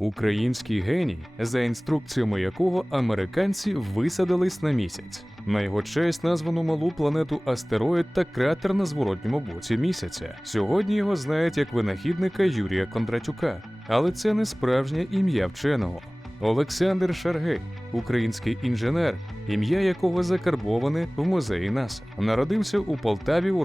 Український геній, за інструкціями якого американці висадились на місяць. На його честь названо малу планету астероїд та кратер на зворотньому боці місяця. Сьогодні його знають як винахідника Юрія Кондратюка, але це не справжнє ім'я вченого. Олександр Шаргей, український інженер, ім'я якого закарбоване в музеї НАСА, народився у Полтаві у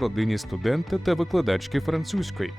родині студента та викладачки французької.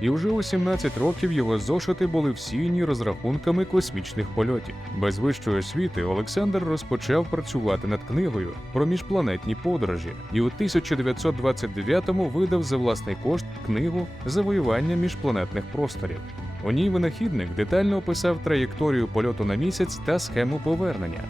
І вже у 17 років його зошити були всіяні розрахунками космічних польотів. Без вищої освіти Олександр розпочав працювати над книгою про міжпланетні подорожі і у 1929-му видав за власний кошт книгу Завоювання міжпланетних просторів. У ній винахідник детально описав траєкторію польоту на місяць та схему повернення.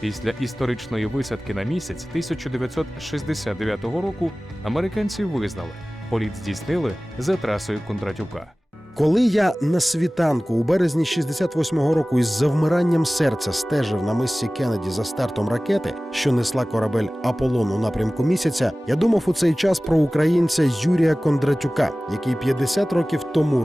Після історичної висадки на місяць 1969 року американці визнали, політ здійснили за трасою Кондратюка. Коли я на світанку у березні 68-го року із завмиранням серця стежив на мисці Кеннеді за стартом ракети, що несла корабель Аполлон у напрямку місяця, я думав у цей час про українця Юрія Кондратюка, який 50 років тому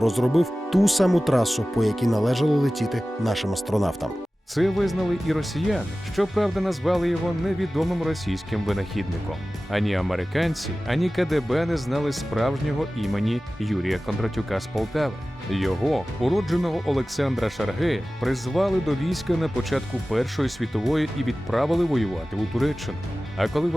розробив ту саму трасу, по якій належало летіти нашим астронавтам. Це визнали і росіяни, щоправда, назвали його невідомим російським винахідником. Ані американці, ані КДБ не знали справжнього імені Юрія Кондратюка з Полтави. Його, уродженого Олександра Шаргея, призвали до війська на початку Першої світової і відправили воювати у Туреччину. А коли в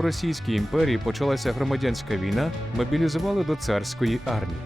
Російській імперії почалася громадянська війна, мобілізували до царської армії.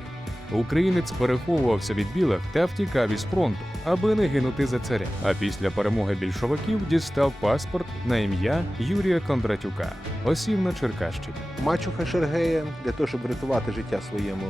Українець переховувався від білих та втікав із фронту, аби не гинути за царя. А після перемоги більшовиків дістав паспорт на ім'я Юрія Кондратюка, осів на Черкащині. Мачуха Шергея для того, щоб врятувати життя своєму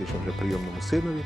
е, вже прийомному синові,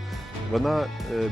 вона е,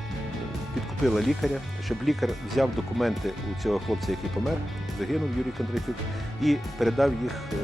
підкупила лікаря, щоб лікар взяв документи у цього хлопця, який помер, загинув Юрій Кондратюк, і передав їх е,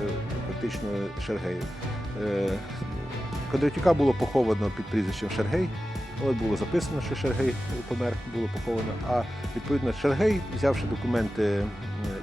фактично Шергею. Кондратюка було поховано під прізвищем Шергей. От було записано, що Шергей помер, було поховано. А відповідно Шергей, взявши документи е,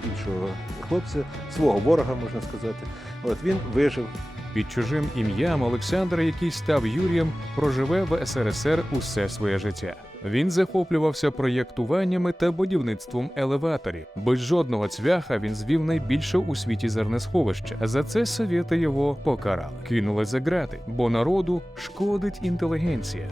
іншого хлопця, свого ворога, можна сказати, от він вижив. Під чужим ім'ям Олександр, який став Юрієм, проживе в СРСР усе своє життя. Він захоплювався проєктуваннями та будівництвом елеваторів. Без жодного цвяха він звів найбільше у світі зернесховище. За це совєти його покарали. Кинули за грати, бо народу шкодить інтелігенція.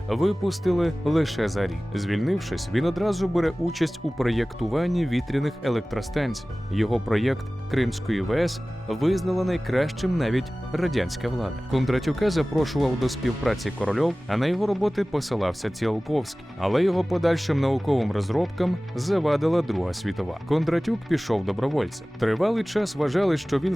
Випустили лише за рік. Звільнившись, він одразу бере участь у проєктуванні вітряних електростанцій. Його проєкт Кримської ВЕС визнала найкращим навіть радянська влада. Кондратюка запрошував до співпраці корольов, а на його роботи посилався Ціолковський. Але його подальшим науковим розробкам завадила Друга світова. Кондратюк пішов добровольцем. Тривалий час вважали, що він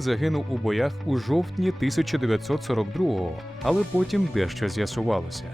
загинув у боях у жовтні 1942-го, але потім дещо з'ясувалося.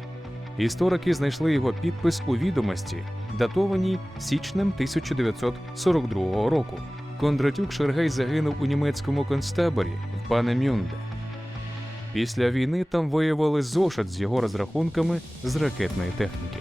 Історики знайшли його підпис у відомості, датованій січнем 1942 року. Кондратюк Шергей загинув у німецькому концтаборі в Панемюнде. Після війни там виявили зошит з його розрахунками з ракетної техніки.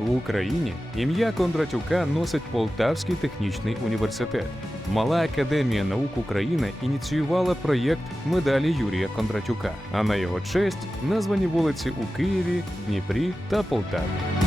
В Україні ім'я Кондратюка носить Полтавський технічний університет. Мала академія наук України ініціювала проєкт медалі Юрія Кондратюка, а на його честь названі вулиці у Києві, Дніпрі та Полтаві.